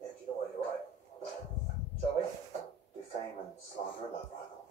Yeah, do you know what you're right? Shall we? Defame and slander a love rival.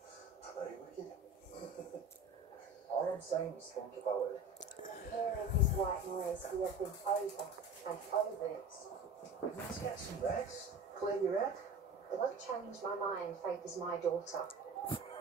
Very wicked. All I'm saying is think about it. Hearing his white noise, we have been over and over it. You need to get some rest. Clear your head. If I change my mind, Faith is my daughter.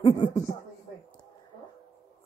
Where does that leave me? Huh?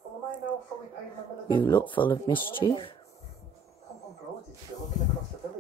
Well, am I now fully paid member You look full of mischief. Come on, bro. Did you looking across the village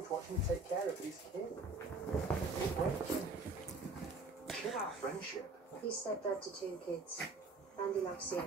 watching me take care of his kid? Chill our friendship. He's said that to two kids. Andy loves Sienna.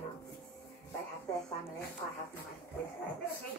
They have their family, I have mine. Betty,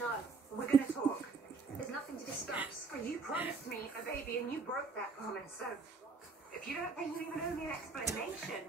no, we're gonna talk. There's nothing to discuss. You promised me a baby and you broke that promise, so if you don't think you even owe me an explanation,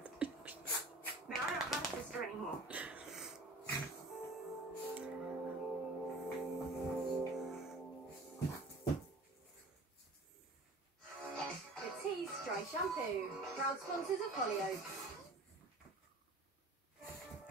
proud sponsors of Hollyoaks.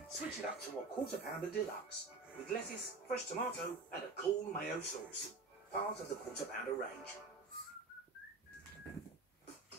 Switch it up to a quarter pounder deluxe with lettuce, fresh tomato and a cool mayo sauce. Part of the quarter pounder range.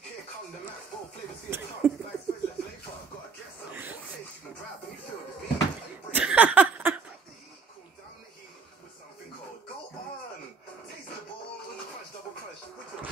Here come the Max Ball flavours here.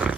You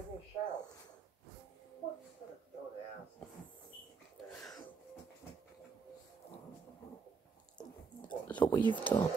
line already gave me a shout. What's gonna go down? Look what you've done.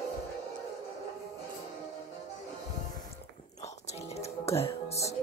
Naughty little girls.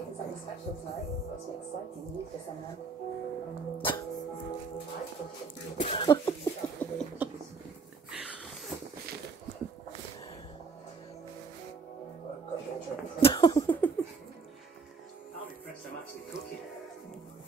I'm I'm actually cooking.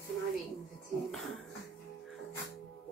And I'm eating for tea.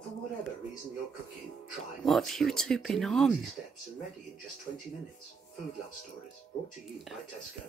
For whatever reason you're cooking, try. What have you two been on? Steps and ready in just 20 minutes. Food Love Stories, brought to you by Tesco.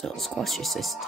Don't squash your sister.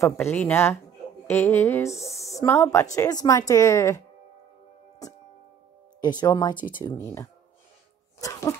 The job. Thumbelina is small, but is mighty. Yes, you're mighty too, Mina.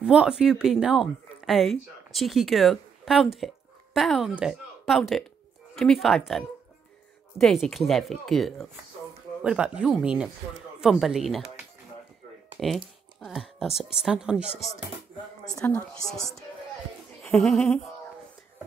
what have you been on? Eh? Cheeky girl. Pound it. Pound it. Pound it. Give me five then. There's a clever girl. What about you, Mina? From Thumbelina. Eh? Ah, that's it. Stand on your sister. Stand on your sister.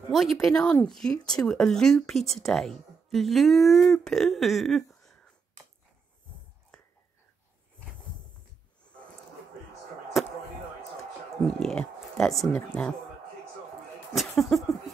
what you been on? You two are loopy today. Loopy. Yeah, that's enough now.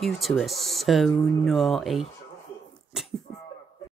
You two are so naughty.